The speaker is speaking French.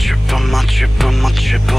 tu peux m'en, tu peux m'en, tu peux